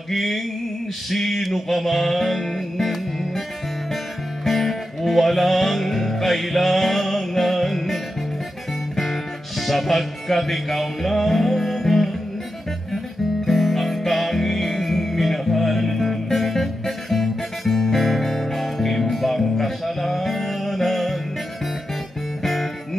maging sino ka man Walang kailangan. Sapagkat ikaw lang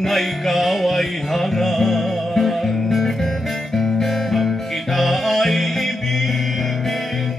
Na ikaw ay hangan At kita ay ibigin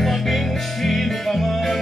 Maging sino ka man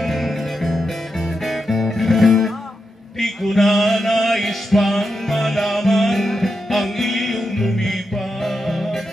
Di ko na nais pang malaman Ang iyong lumipat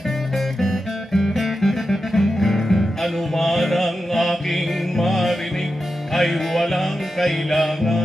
Ano man ang aking marinig Ay walang kailangan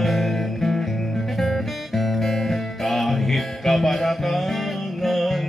kabaratangan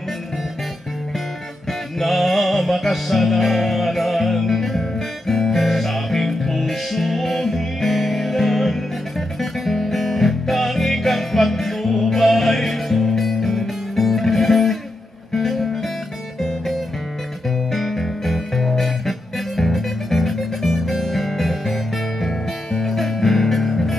Na makasalanan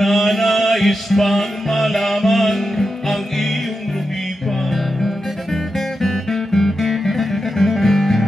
Di ko na nais pang malaman ang iyong lumipan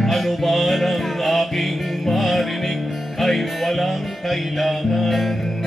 Ano man ang aking marinig ay walang kailangan?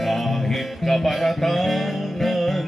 Kahit kabaratangan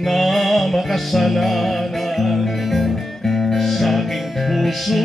na makasalanan Sa aking puso